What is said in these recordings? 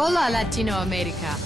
Hola Latinoamérica,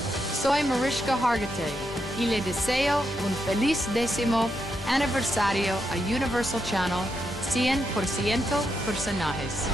soy Mariska Hargitay y le deseo un feliz décimo aniversario a Universal Channel 100% personajes.